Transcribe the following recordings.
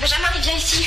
Benjamin, il vient ici.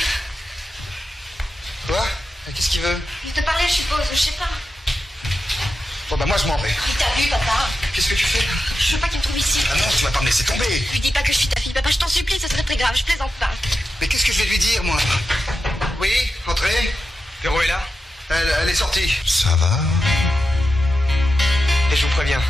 Quoi? Qu'est-ce qu'il veut? Il te parlait, je suppose, je sais pas. Bon, bah moi, je m'en vais. Il t'a vu, papa. Qu'est-ce que tu fais Je veux pas qu'il me trouve ici. Ah non, tu vas pas me laisser tomber. Lui dis pas que je suis ta fille, papa, je t'en supplie, ce serait très grave, je plaisante pas. Mais qu'est-ce que je vais lui dire, moi? Oui, entrez. Véro est là Elle, elle est sortie. Ça va? Et je vous préviens,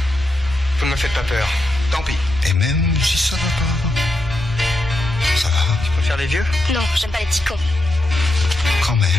vous ne me faites pas peur. Tant pis. Et même si ça va pas, les vieux Non, j'aime pas les petits cons. quand même.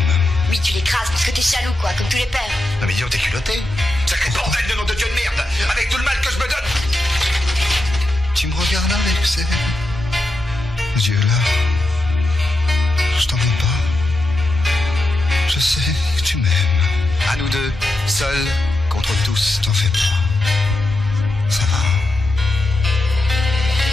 Oui, tu l'écrases parce que t'es jaloux, quoi, comme tous les pères. Non, mais dis t'es culotté. Sacré bordel de nom de Dieu de merde Avec tout le mal que je me donne Tu me regardes avec ces yeux-là. Je t'en veux pas. Je sais que tu m'aimes. À nous deux, seuls contre tous. T'en fais pas.